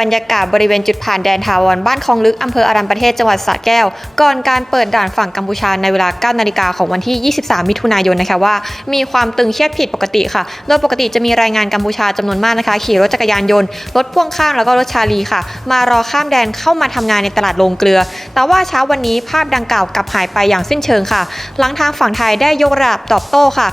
บรรยากาศบริเวณจุดผ่านแดนถาวรบ้านคลองลึกอำเภออารัมประเทศจังหวัดสระแก้ว ก่อนการเปิดด่านฝั่งกัมพูชาในเวลา 9 นาฬิกาของวันที่ 23 มิถุนายนนะคะว่า มีความตึงเครียดผิดปกติค่ะ โดยปกติจะมีรายงานกัมพูชาจำนวนมากนะคะ ขี่รถจักรยานยนต์ รถพ่วงข้างแล้วก็รถชาลีค่ะ มารอข้ามแดนเข้ามาทำงานในตลาดโรงเกลือ แต่ว่าเช้าวันนี้ภาพดังกล่าวกลับหายไปอย่างสิ้นเชิงค่ะ หลังทางฝั่งไทยได้ยกระดับตอบโต้ค่ะ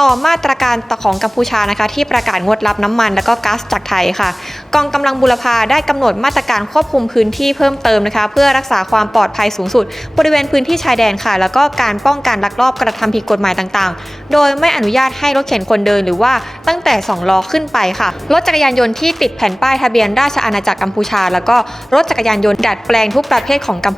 ต่อมาตรการของกัมพูชานะคะ ที่ประกาศงดรับน้ำมัน และก็ก๊าซจากไทยค่ะ กองกำลังบุรพาได้กำหนดมาตรการควบคุมพื้นที่เพิ่มเติมนะคะ เพื่อรักษาความปลอดภัยสูงสุด บริเวณพื้นที่ชายแดนค่ะ แล้วก็การป้องกันลักลอบกระทำผิดกฎหมายต่างๆ โดยไม่อนุญาตให้รถเข็นคนเดินหรือว่าตั้งแต่ 2 ล้อขึ้นไปค่ะ รถจักรยานยนต์ที่ติดแผ่นป้ายทะเบียนราชอาณาจักรกัมพูชา แล้วก็รถจักรยานยนต์ดัดแปลงทุกประเภทของกัม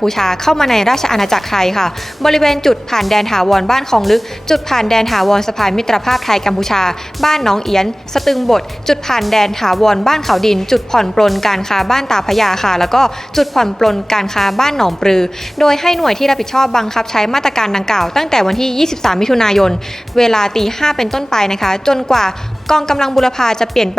พูชาเข้ามาในราชอาณาจักรไทยค่ะ บริเวณจุดผ่านแดนถาวรบ้านคลองลึก จุดผ่านแดนถาวรสะพานมิตรภาพไทยกัมพูชา บ้านหนองเอียน สตึงบท จุดผ่านแดนถาวรบ้านเขาดิน จุดผ่อนปลนการค้าบ้านตาพยาค่ะ แล้วก็จุดผ่อนปลนการค้าบ้านหนองปลือ โดยให้หน่วยที่รับผิดชอบบังคับใช้มาตรการดังกล่าว ตั้งแต่วันที่ 23 มิถุนายน เวลาตีห้าเป็นต้นไปนะคะ จนกว่า กองกำลังบุรพาจะเปลี่ยนแป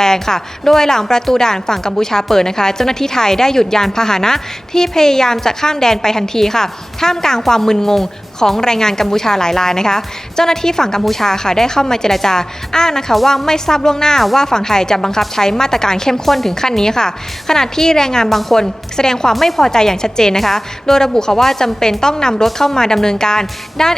ลงค่ะ โดยหลังประตูด่านฝั่งกัมพูชาเปิดนะคะ เจ้าหน้าที่ไทยได้หยุดยานพาหนะ ที่พยายามจะข้ามแดนไปทันทีค่ะ ท่ามกลางความมึนงงของแรงงานกัมพูชาหลายรายนะคะ เจ้าหน้าที่ฝั่งกัมพูชาค่ะได้เข้ามาเจรจา อ้างนะคะว่าไม่ทราบล่วงหน้าว่าฝั่งไทยจะบังคับใช้มาตรการเข้มข้นถึงขั้นนี้ค่ะ ขณะที่แรงงานบางคนแสดงความไม่พอใจอย่างชัดเจนนะคะ โดยระบุค่ะว่าจำเป็นต้องนำรถเข้ามาดำเนินการ ด้าน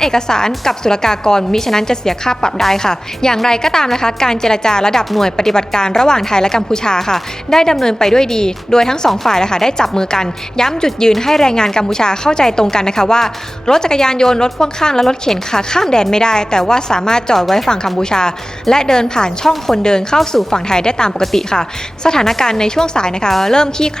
เอกสารกับศุลกากรมิฉะนั้นจะเสียค่าปรับได้ค่ะ อย่างไรก็ตามนะคะ การเจรจาระดับหน่วยปฏิบัติการระหว่างไทยและกัมพูชาค่ะ ได้ดำเนินไปด้วยดี โดยทั้งสองฝ่ายนะคะได้จับมือกัน ย้ำจุดยืนให้แรงงานกัมพูชาเข้าใจตรงกันนะคะว่า รถจักรยานยนต์รถพ่วงข้างและรถเข็นค่ะข้ามแดนไม่ได้ แต่ว่าสามารถจอดไว้ฝั่งกัมพูชา และเดินผ่านช่องคนเดินเข้าสู่ฝั่งไทยได้ตามปกติค่ะ สถานการณ์ในช่วงสายนะคะ เริ่มคลี่ค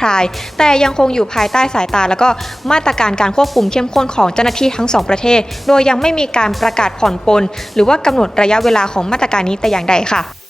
ลาย แต่ยังคงอยู่ภายใต้สายตา แล้วก็มาตรการการควบคุมเข้มข้นของเจ้าหน้าที่ทั้งสองประเทศ โดยยังไม่มีการประกาศผ่อนปลนหรือว่ากำหนดระยะเวลาของมาตรการนี้แต่อย่างใดค่ะ